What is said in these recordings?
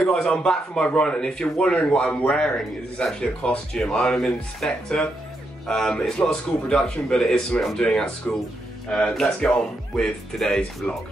So guys, I'm back from my run and if you're wondering what I'm wearing, this is actually a costume. I'm an inspector. Um, it's not a school production, but it is something I'm doing at school. Uh, let's get on with today's vlog.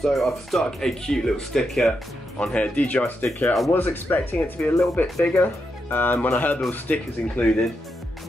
So I've stuck a cute little sticker on here, DJI sticker. I was expecting it to be a little bit bigger um, when I heard there were stickers included.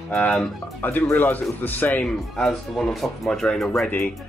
Um, I didn't realise it was the same as the one on top of my drone already.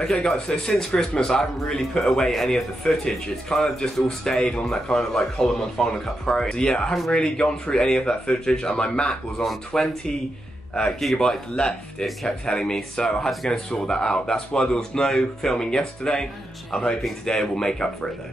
Okay guys, so since Christmas I haven't really put away any of the footage. It's kind of just all stayed on that kind of like column on Final Cut Pro. So yeah, I haven't really gone through any of that footage and my Mac was on 20 uh, gigabytes left, it kept telling me, so I had to go and sort that out. That's why there was no filming yesterday. I'm hoping today will make up for it though.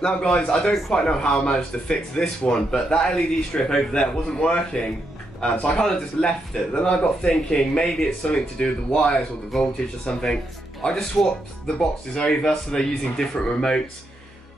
Now guys, I don't quite know how I managed to fix this one, but that LED strip over there wasn't working. Um, so I kind of just left it. Then I got thinking maybe it's something to do with the wires or the voltage or something. I just swapped the boxes over so they're using different remotes.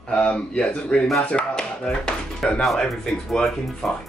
Um, yeah, it doesn't really matter about that though. And now everything's working fine.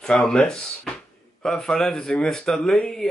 Found this. Have fun editing this, Dudley.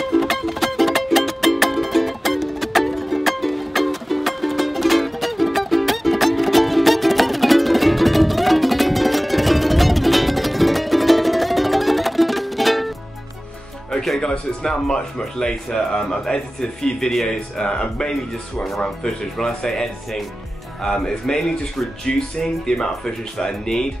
Okay guys, so it's now much much later. Um, I've edited a few videos. Uh, I'm mainly just sorting around footage. When I say editing, um, it's mainly just reducing the amount of footage that I need.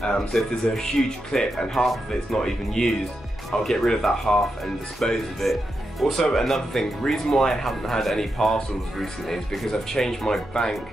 Um, so if there's a huge clip and half of it's not even used, I'll get rid of that half and dispose of it. Also another thing, the reason why I haven't had any parcels recently is because I've changed my bank.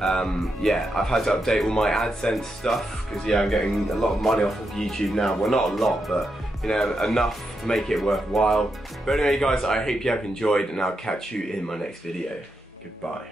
Um, yeah, I've had to update all my AdSense stuff because yeah, I'm getting a lot of money off of YouTube now. Well, not a lot, but you know, enough to make it worthwhile. But anyway guys, I hope you have enjoyed and I'll catch you in my next video. Goodbye.